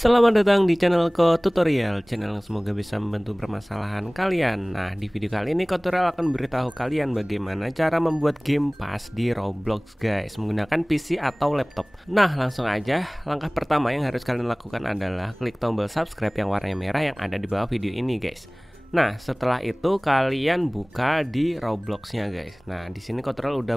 Selamat datang di channel Ko Tutorial, channel yang semoga bisa membantu permasalahan kalian. Nah, di video kali ini Tutorial akan beritahu kalian bagaimana cara membuat game pas di Roblox, guys, menggunakan PC atau laptop. Nah, langsung aja. Langkah pertama yang harus kalian lakukan adalah klik tombol subscribe yang warnanya merah yang ada di bawah video ini, guys. Nah, setelah itu kalian buka di Robloxnya, guys. Nah, di sini Tutorial udah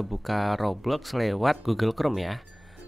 buka Roblox lewat Google Chrome ya.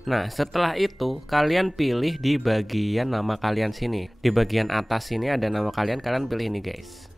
Nah, setelah itu kalian pilih di bagian nama kalian sini. Di bagian atas sini ada nama kalian, kalian pilih ini, guys.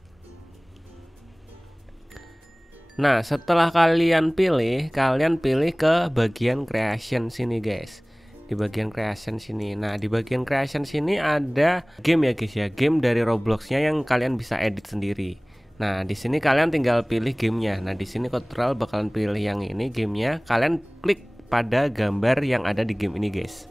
Nah, setelah kalian pilih, kalian pilih ke bagian creation sini, guys. Di bagian creation sini. Nah, di bagian creation sini ada game ya, guys ya. Game dari Robloxnya yang kalian bisa edit sendiri. Nah, di sini kalian tinggal pilih gamenya. Nah, di sini kontrol bakalan pilih yang ini gamenya. Kalian klik pada gambar yang ada di game ini guys.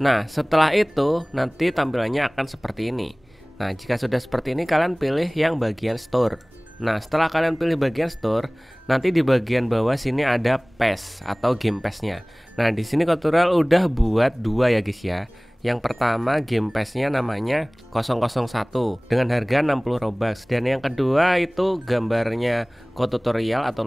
Nah setelah itu nanti tampilannya akan seperti ini. Nah jika sudah seperti ini kalian pilih yang bagian store. Nah setelah kalian pilih bagian store Nanti di bagian bawah sini ada PES atau game PES-nya. Nah di sini Kotural udah buat dua ya guys ya yang pertama game pass-nya namanya 001 dengan harga 60 Robux dan yang kedua itu gambarnya tutorial atau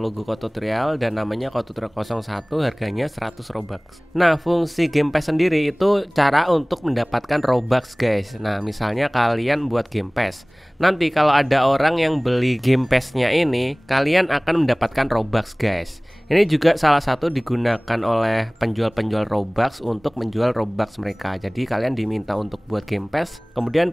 logo tutorial dan namanya tutorial 01 harganya 100 Robux. Nah, fungsi game pass sendiri itu cara untuk mendapatkan Robux, guys. Nah, misalnya kalian buat game pass. Nanti kalau ada orang yang beli game pass-nya ini, kalian akan mendapatkan Robux, guys. Ini juga salah satu digunakan oleh penjual-penjual Robux untuk menjual Robux mereka. Jadi kalian diminta untuk buat game pass, kemudian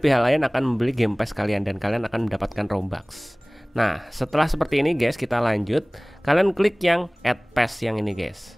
pihak lain akan membeli game pass kalian dan kalian akan mendapatkan Robux. Nah, setelah seperti ini guys, kita lanjut. Kalian klik yang add pass yang ini guys.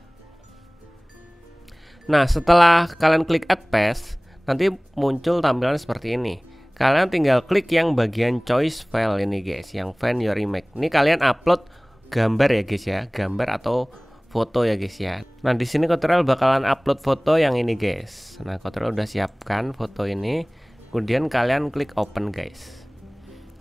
Nah, setelah kalian klik add pass, nanti muncul tampilan seperti ini. Kalian tinggal klik yang bagian choice file ini guys, yang find your image. Ini kalian upload gambar ya guys ya, gambar atau foto ya guys ya. Nah di sini Kotrel bakalan upload foto yang ini guys. Nah Kotrel udah siapkan foto ini, kemudian kalian klik open guys.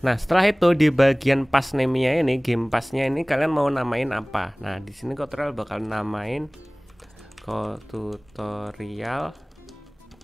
Nah setelah itu di bagian pas name-nya ini, game pasnya ini kalian mau namain apa? Nah di sini Kotrel bakal namain tutorial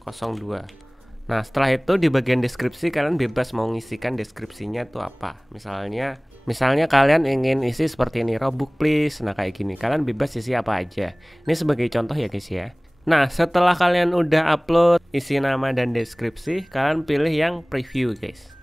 02. Nah setelah itu di bagian deskripsi kalian bebas mau ngisikan deskripsinya itu apa. Misalnya Misalnya kalian ingin isi seperti ini, Robux please. Nah kayak gini, kalian bebas isi apa aja. Ini sebagai contoh ya guys ya. Nah setelah kalian udah upload isi nama dan deskripsi, kalian pilih yang preview guys.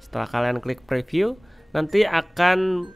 Setelah kalian klik preview, nanti akan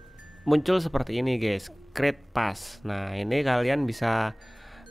muncul seperti ini guys, create pass. Nah ini kalian bisa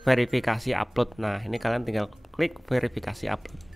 verifikasi upload. Nah ini kalian tinggal klik verifikasi upload.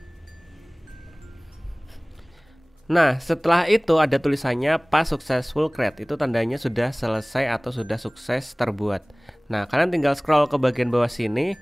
Nah, setelah itu ada tulisannya pas successful create. Itu tandanya sudah selesai atau sudah sukses terbuat. Nah, kalian tinggal scroll ke bagian bawah sini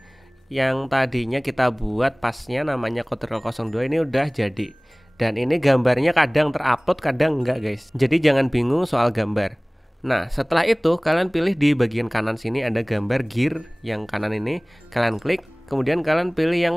yang tadinya kita buat pasnya namanya Kotrol 02 ini udah jadi. Dan ini gambarnya kadang terupload, kadang enggak, guys. Jadi jangan bingung soal gambar. Nah, setelah itu kalian pilih di bagian kanan sini ada gambar gear yang kanan ini. Kalian klik, kemudian kalian pilih yang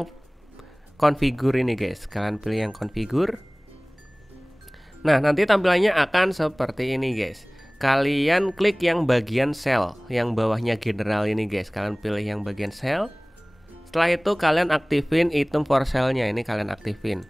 configure ini, guys. Kalian pilih yang configure Nah, nanti tampilannya akan seperti ini, guys. Kalian klik yang bagian sel, yang bawahnya general ini, guys. Kalian pilih yang bagian sel. Setelah itu kalian aktifin item for sale-nya. Ini kalian aktifin.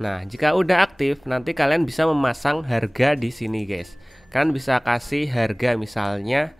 Nah, jika udah aktif, nanti kalian bisa memasang harga di sini, guys. Kalian bisa kasih harga misalnya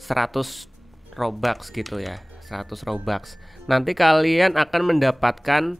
100 Robux gitu ya. 100 Robux. Nanti kalian akan mendapatkan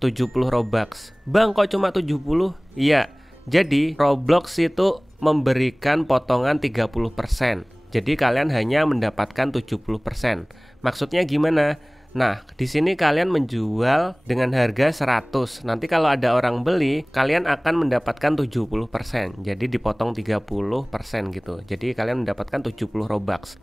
70 Robux. Bang, kok cuma 70? Iya jadi Roblox itu memberikan potongan 30%. Jadi kalian hanya mendapatkan 70%. Maksudnya gimana? Nah, di sini kalian menjual dengan harga 100. Nanti kalau ada orang beli, kalian akan mendapatkan 70%. Jadi dipotong 30% gitu. Jadi kalian mendapatkan 70 Robux.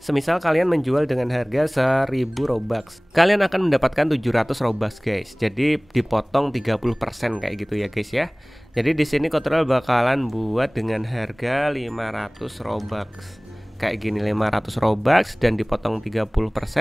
Semisal kalian menjual dengan harga 1000 Robux, kalian akan mendapatkan 700 Robux, guys. Jadi dipotong 30% kayak gitu ya, guys ya. Jadi di sini kontrol bakalan buat dengan harga 500 Robux kayak gini 500 Robux dan dipotong 30%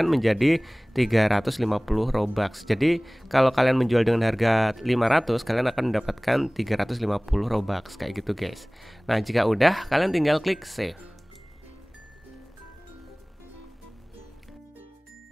menjadi 350 Robux. Jadi kalau kalian menjual dengan harga 500, kalian akan mendapatkan 350 Robux kayak gitu, guys. Nah, jika udah, kalian tinggal klik save.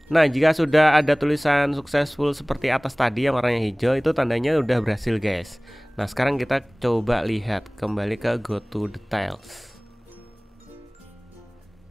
Nah, jika sudah ada tulisan successful seperti atas tadi yang warnanya hijau, itu tandanya udah berhasil, guys. Nah, sekarang kita coba lihat kembali ke go to details.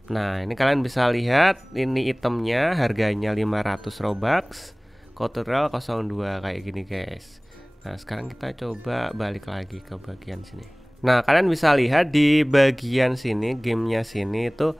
Nah, ini kalian bisa lihat ini itemnya harganya 500 Robux, tutorial 02 kayak gini, guys. Nah, sekarang kita coba balik lagi ke bagian sini. Nah, kalian bisa lihat di bagian sini gamenya sini itu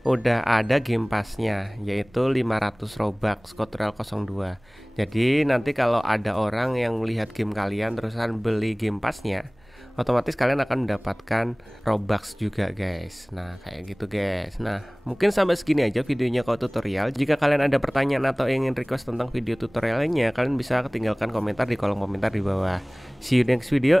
udah ada game passnya yaitu 500 Robux Kotrel 02 jadi nanti kalau ada orang yang melihat game kalian terusan beli game passnya otomatis kalian akan mendapatkan Robux juga guys. Nah kayak gitu guys. Nah mungkin sampai segini aja videonya kau tutorial. Jika kalian ada pertanyaan atau ingin request tentang video tutorialnya kalian bisa tinggalkan komentar di kolom komentar di bawah. See you next video.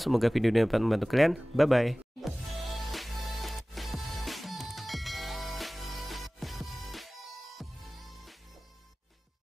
Semoga video ini dapat membantu kalian. Bye bye